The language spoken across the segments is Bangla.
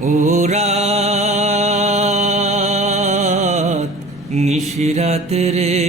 ও রাত, নিশিরাত রে।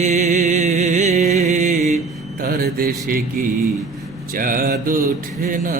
তার দেশে কি চাঁদ ওঠে না?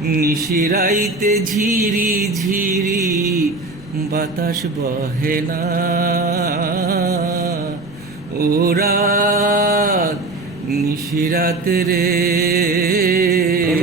নিশিরাইতে ঝিরি ঝিরি বাতাস বহে না। ও রাত, নিশিরাত রে।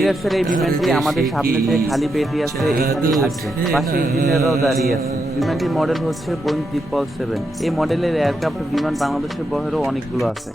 এমিরেটসের এই বিমানটি আমাদের সামনে যে খালি পেটি আছে এখানেই থাকছে পাশে ইঞ্জিনিয়াররাও দাঁড়িয়ে আছে। বিমানটির মডেল হচ্ছে বোয়িং ট্রিপল সেভেন এই মডেলের এয়ারক্রাফট বিমান বাংলাদেশের বহেরও অনেকগুলো আছে।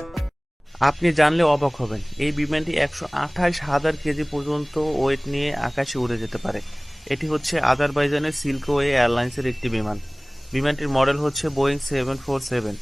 আপনি জানলে অবাক হবেন এই বিমানটি একশো আঠাশ হাজার কেজি পর্যন্ত ওয়েট নিয়ে আকাশে উড়ে যেতে পারে। এটি হচ্ছে আজারবাইজানের সিল্কওয়ে এয়ারলাইন্সের একটি বিমান। বিমানটির মডেল হচ্ছে বোয়িং সেভেন ফোর সেভেন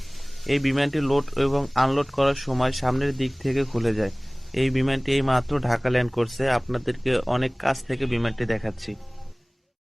এই বিমানটি লোড এবং আনলোড করার সময় সামনের দিক থেকে খুলে যায়। এই বিমানটি এই মাত্র ঢাকা ল্যান্ড করছে। আপনাদেরকে অনেক কাছ থেকে বিমানটি দেখাচ্ছি।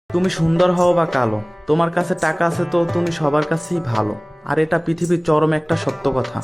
তুমি সুন্দর হও বা কালো, তোমার কাছে টাকা আছে তো তুমি সবার কাছেই ভালো। আর এটা পৃথিবীর চরম একটা সত্য কথা।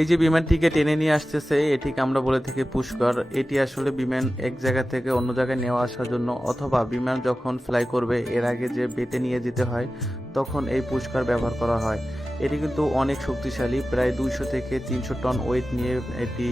এই যে বিমানটিকে টেনে নিয়ে আসতেছে এটিকে আমরা বলে থাকি পুষ্কর। এটি আসলে বিমান এক জায়গা থেকে অন্য জায়গায় নেওয়া আসার জন্য, অথবা বিমান যখন ফ্লাই করবে, এর আগে যে বেটে নিয়ে যেতে হয়, তখন এই পুষ্কর ব্যবহার করা হয়। এটি কিন্তু অনেক শক্তিশালী, প্রায় দুইশো থেকে তিনশো টন ওয়েট নিয়ে এটি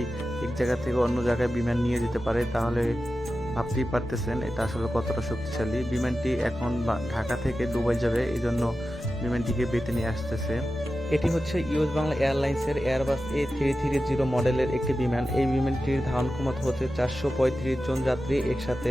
এক জায়গা থেকে অন্য জায়গায় বিমান নিয়ে যেতে পারে, তাহলে ভাবতেই পারতেছেন এটা আসলে কতটা শক্তিশালী। বিমানটি এখন ঢাকা থেকে দুবাই যাবে এই জন্য বিমানটিকে বেতে নিয়ে আসতেছে। এটি হচ্ছে ইউএস বাংলা এয়ারলাইন্সের Airbus A three three zero মডেলের একটি বিমান। এই বিমানটির ধারণ ক্ষমতা হচ্ছে চারশো পঁয়ত্রিশ জন যাত্রী একসাথে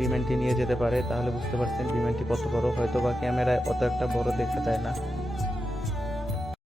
বিমানটি নিয়ে যেতে পারে, তাহলে বুঝতে পারছেন বিমানটি কত বড় হয়তো বা ক্যামেরায় অত একটা বড় দেখা যায় না।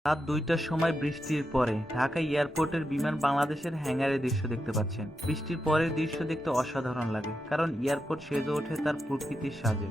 রাত দুইটার সময় বৃষ্টির পরে ঢাকা এয়ারপোর্টের বিমান বাংলাদেশের হ্যাঙ্গারের দৃশ্য দেখতে পাচ্ছেন। বৃষ্টির পরের দৃশ্য দেখতে অসাধারণ লাগে, কারণ এয়ারপোর্ট সেজে ওঠে তার প্রকৃতির সাজে।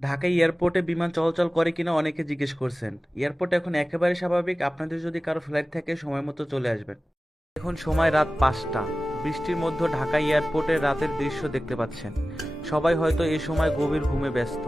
ঢাকা এয়ারপোর্টে বিমান চলাচল করে কিনা অনেকে জিজ্ঞেস করছেন। এয়ারপোর্ট এখন একেবারে স্বাভাবিক, আপনাদের যদি কারও ফ্লাইট থাকে, সময় মতো চলে আসবেন। এখন সময় রাত পাঁচটা। বৃষ্টির মধ্যে ঢাকা এয়ারপোর্টের রাতের দৃশ্য দেখতে পাচ্ছেন। সবাই হয়তো এ সময় গভীর ঘুমে ব্যস্ত।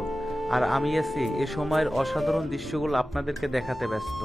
আর আমি আছি, এ সময়ের অসাধারণ দৃশ্যগুলো আপনাদেরকে দেখাতে ব্যস্ত।